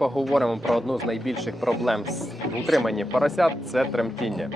поговоримо про одну з найбільших проблем в утриманні поросят це тремтіння.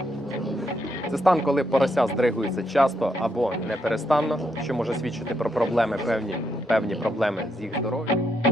Це стан, коли порося здригується часто або неперестанно, що може свідчити про проблеми певні, певні проблеми з їх здоров'ям.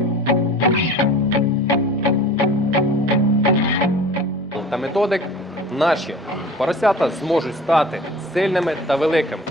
Та методик наші поросята зможуть стати сильними та великими.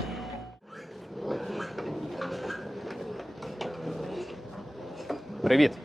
Привіт!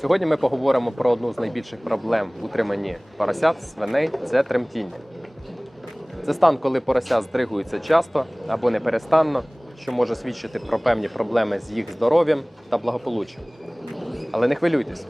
Сьогодні ми поговоримо про одну з найбільших проблем в утриманні поросят, свиней це тремтіння. Це стан, коли порося здригується часто або неперестанно, що може свідчити про певні проблеми з їх здоров'ям та благополуччям. Але не хвилюйтесь.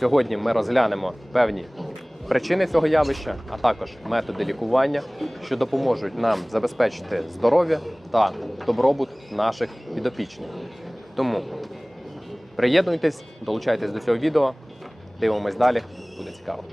Сьогодні ми розглянемо певні причини цього явища, а також методи лікування, що допоможуть нам забезпечити здоров'я та добробут наших підопічних. Тому приєднуйтесь, долучайтесь до цього відео, дивимось далі, буде цікаво.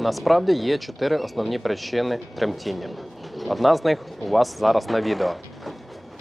Насправді є чотири основні причини тремтіння. Одна з них у вас зараз на відео.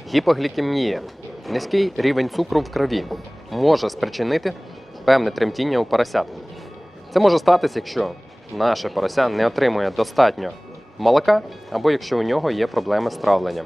Гіпоглікемія. Низький рівень цукру в крові може спричинити певне тремтіння у поросят. Це може статися, якщо наше порося не отримує достатньо молока або якщо у нього є проблеми з травленням.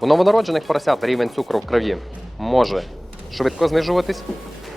У новонароджених поросят рівень цукру в крові може швидко знижуватись,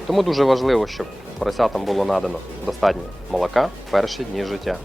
тому дуже важливо, щоб поросятам було надано достатньо молока в перші дні життя.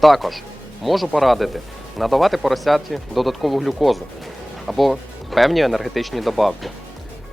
Також можу порадити надавати поросяті додаткову глюкозу або певні енергетичні добавки.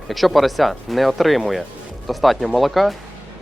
Якщо порося не отримує достатньо молока,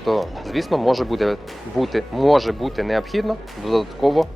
то звісно може буде бути, може бути необхідно додатково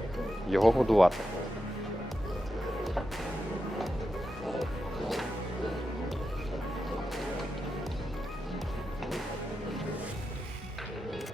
його годувати.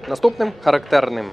Наступним характерним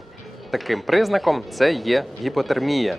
таким признаком це є гіпотермія.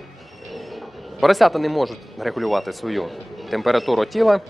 Поросята не можуть регулювати свою температуру тіла,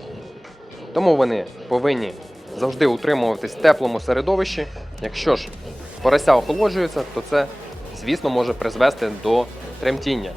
тому вони повинні завжди утримуватись в теплому середовищі. Якщо ж порося охолоджується, то це, звісно, може призвести до тремтіння.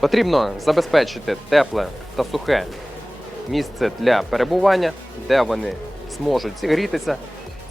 Потрібно забезпечити тепле та сухе місце для перебування, де вони зможуть зігрітися.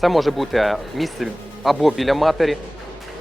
Це може бути місце або біля матері,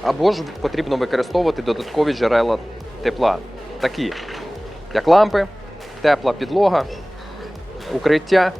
або ж потрібно використовувати додаткові джерела тепла, такі як лампи, тепла підлога, укриття.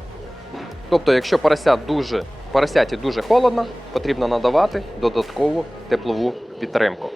Тобто, якщо порося дуже, поросяті дуже холодно, потрібно надавати додаткову теплову підтримку.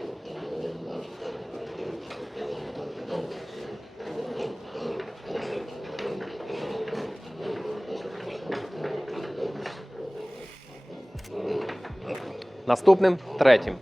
Наступним третім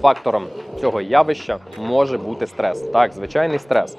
фактором цього явища може бути стрес. Так, звичайний стрес.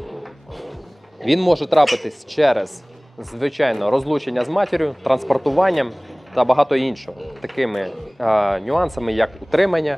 Він може трапитись через, звичайно, розлучення з матір'ю, транспортуванням та багато іншого, такими е, нюансами, як утримання.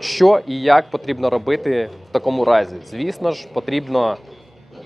Що і як потрібно робити в такому разі? Звісно ж, потрібно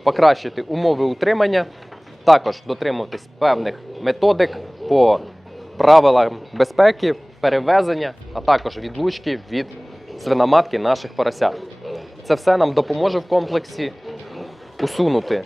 покращити умови утримання, також дотримуватись певних методик по правилам безпеки, перевезення, а також відлучки від свиноматки наших поросят. Це все нам допоможе в комплексі усунути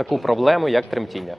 таку проблему, як тремтіння.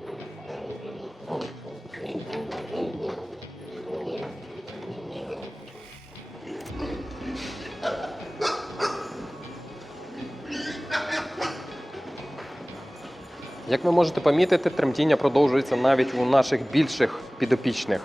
Як ви можете помітити, тремтіння продовжується навіть у наших більших підопічних.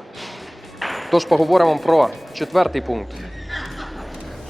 Тож поговоримо про четвертий пункт.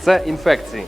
Це інфекції.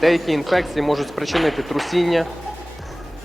Деякі інфекції можуть спричинити трусіння.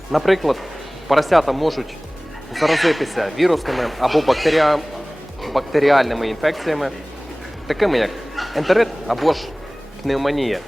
Наприклад, поросята можуть заразитися вірусними або бактеріа... бактеріальними інфекціями, такими як ентерит або ж пневмонія.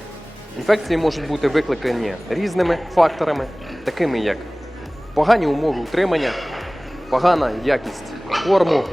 Інфекції можуть бути викликані різними факторами, такими як погані умови утримання, погана якість корму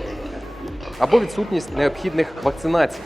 або відсутність необхідних вакцинацій.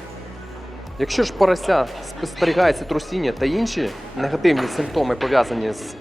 Якщо ж порося спостерігається трусіння та інші негативні симптоми пов'язані з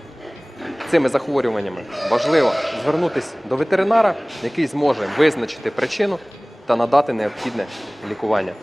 цими захворюваннями важливо звернутися до ветеринара, який зможе визначити причину та надати необхідне лікування.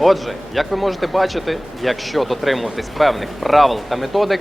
Отже, як ви можете бачити, якщо дотримуватись певних правил та методик,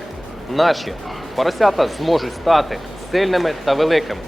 наші поросята зможуть стати сильними та великими.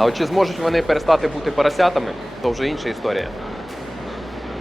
А от чи зможуть вони перестати бути поросятами, то вже інша історія.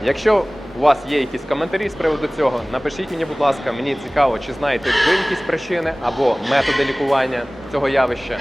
Якщо у вас є якісь коментарі з приводу цього, напишіть мені, будь ласка, мені цікаво, чи знаєте ви якісь причини або методи лікування цього явища.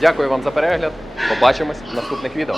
Дякую вам за перегляд. Побачимось в наступних відео.